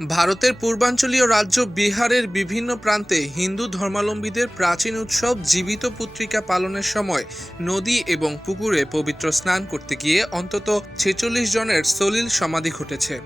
ভারতের পূর্বাঞ্চলীয় রাজ্য বিহারের বিভিন্ন প্রান্তে হিন্দু ধর্মাবলম্বীদের প্রাচীন উৎসব জীবিত পুত্রিকা পালনের সময় নদী এবং পুকুরে পবিত্র স্নান করতে গিয়ে অন্তত ছেচল্লিশ জনের সলিল সমাধি ঘটেছে।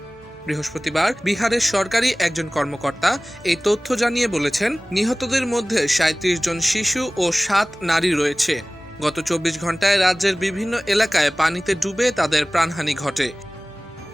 বৃহস্পতিবার বিহারের সরকারি একজন কর্মকর্তা এই তথ্য জানিয়ে বলেছেন, নিহতদের মধ্যে সাঁত্রিশ জন শিশু ও সাত নারী রয়েছে। গত চব্বিশ ঘন্টায় রাজ্যের বিভিন্ন এলাকায় পানিতে ডুবে তাদের প্রাণহানি ঘটে।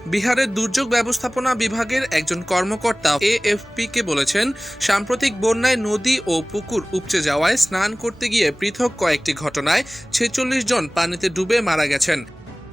বিহারের দুর্যোগ ব্যবস্থাপনা বিভাগের একজন কর্মকর্তা এএফপি কে বলেছেন, সাম্প্রতিক বন্যায় নদী ও পুকুর উপচে যাওয়ায় স্নান করতে গিয়ে পৃথক কয়েকটি ঘটনায় ছেচল্লিশ জন পানিতে ডুবে মারা গেছেন।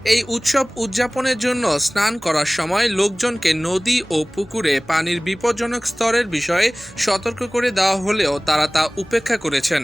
এই উৎসব উদযাপনের জন্য স্নান করার সময় লোকজনকে নদী ও পুকুরে পানির বিপজ্জনক স্তরের বিষয়ে সতর্ক করে দেওয়া হলেও তারা তা উপেক্ষা করেছেন।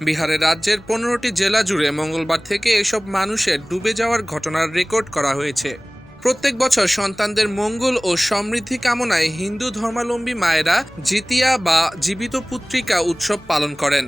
বিহারের রাজ্যের পনেরোটি জেলা জুড়ে মঙ্গলবার থেকে এসব মানুষের ডুবে যাওয়ার ঘটনার রেকর্ড করা হয়েছে। প্রত্যেক বছর সন্তানদের মঙ্গল ও সমৃদ্ধি কামনায় হিন্দু ধর্মাবলম্বী মায়েরা জিতিয়া বা জীবিত পুত্রিকা উৎসব পালন করেন।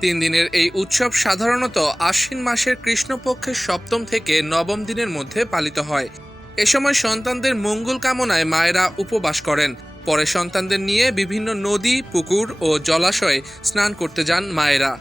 তিন দিনের এই উৎসব সাধারণত আশ্বিন মাসের কৃষ্ণপক্ষের সপ্তম থেকে নবম দিনের মধ্যে পালিত হয়। এ সময় সন্তানদের মঙ্গল কামনায় মায়েরা উপবাস করেন। পরে সন্তানদের নিয়ে বিভিন্ন নদী, পুকুর ও জলাশয়ে স্নান করতে যান মায়েরা।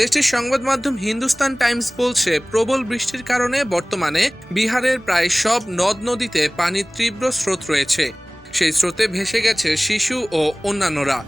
দেশটির সংবাদ মাধ্যম হিন্দুস্তান টাইমস বলছে, প্রবল বৃষ্টির কারণে বর্তমানে বিহারের প্রায় সব নদ নদীতে পানির তীব্র স্রোত রয়েছে। সেই স্রোতে ভেসে গেছে শিশু ও অন্যান্যরা।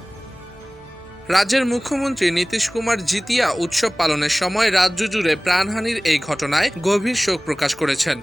রাজ্যের মুখ্যমন্ত্রী নীতিশ কুমার জিতিয়া উৎসব পালনের সময় রাজ্য জুড়ে প্রাণহানির এই ঘটনায় গভীর শোক প্রকাশ করেছেন।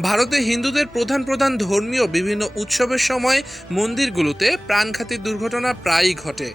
ভারতে হিন্দুদের প্রধান প্রধান ধর্মীয় বিভিন্ন উৎসবের সময় মন্দিরগুলোতে প্রাণঘাতী দুর্ঘটনা প্রায়ই ঘটে।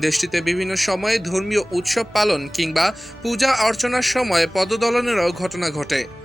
দেশটিতে বিভিন্ন সময়ে ধর্মীয় উৎসব পালন কিংবা পূজা অর্চনার সময় পদদলনেরও ঘটনা ঘটে।